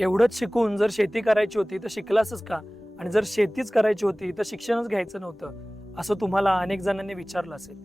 एवढंच शिकून जर शेती करायची होती तर शिकलासच का? आणि जर शेतीच करायची होती तर शिक्षणच घ्यायचं नव्हतं असं तुम्हाला अनेक जणांनी विचारलं असेल.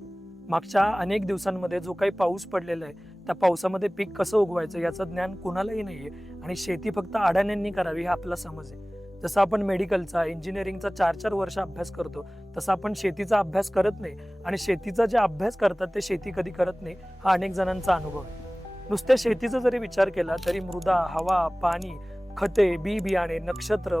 मागच्या अनेक दिवसांमध्ये जो काही पाऊस पडलेला आहे त्या पावसामध्ये पीक कसं उगवायचं याचं ज्ञान कुणालाही नाही आहे आणि शेती फक्त अडाण्यांनी करावी हा आपला समज आहे. जसं आपण मेडिकलचा इंजिनिअरिंगचा चार चार वर्ष अभ्यास करतो तसं आपण शेतीचा अभ्यास करत नाही आणि शेतीचा जे अभ्यास करतात ते शेती कधी करत नाही हा अनेक जणांचा अनुभव आहे. नुसत्या शेतीचा जरी विचार केला तरी मृदा हवा पाणी खते बी बियाणे नक्षत्र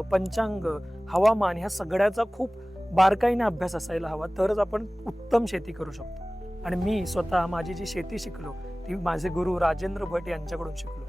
पंचांग हवामान ह्या सगळ्याचा खूप बारकाईने अभ्यास असायला हवा. तरच आपण उत्तम शेती करू शकतो. आणि मी स्वतः माझी जी शेती शिकलो ती माझे गुरु राजेंद्र भट यांच्याकडून शिकलो.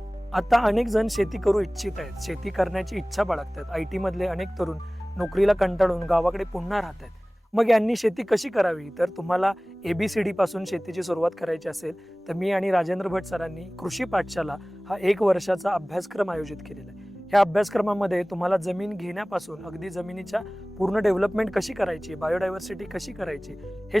आता अनेक जण शेती करू इच्छित आहेत. शेती करण्याची इच्छा बाळगतात. आय टी मधले अनेक तरुण नोकरीला कंटाळून गावाकडे पुन्हा राहत आहेत. मग यांनी शेती कशी करावी? तर तुम्हाला एबीसीडी पासून शेतीची सुरुवात करायची असेल तर मी आणि राजेंद्र भट सरांनी कृषी पाठशाला हा एक वर्षाचा अभ्यासक्रम आयोजित केलेला आहे. ह्या अभ्यासक्रमामध्ये तुम्हाला जमीन घेण्यापासून अगदी जमिनीच्या पूर्ण डेव्हलपमेंट कशी करायची बायोडायव्हर्सिटी कशी करायची हे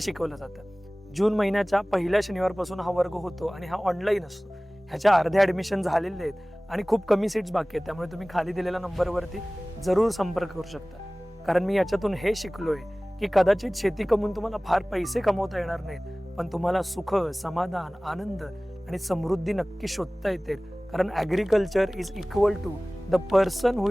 शिकवलं जातं. जून महिन्याच्या पहिल्या शनिवारपासून हा वर्ग होतो आणि हा ऑनलाईन असतो. ह्याच्या अर्धे ॲडमिशन झालेले आहेत आणि खूप कमी सीट्स बाकी आहेत त्यामुळे तुम्ही खाली दिलेल्या नंबरवरती जरूर संपर्क करू शकता. कारण मी याच्यातून हे शिकलो आहे की कदाचित शेती कमवून तुम्हाला फार पैसे कमवता येणार नाहीत पण तुम्हाला सुख समाधान आनंद आणि समृद्धी नक्की शोधता येते. कारण agriculture is equal to the person who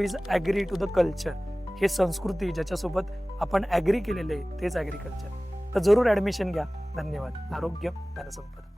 is agri to the culture हे संस्कृती ज्याच्यासोबत आपण ॲग्री केलेले आहे तेच ॲग्रिकल्चर तर जरूर ॲडमिशन घ्या. धन्यवाद. आरोग्य धनसंपदा.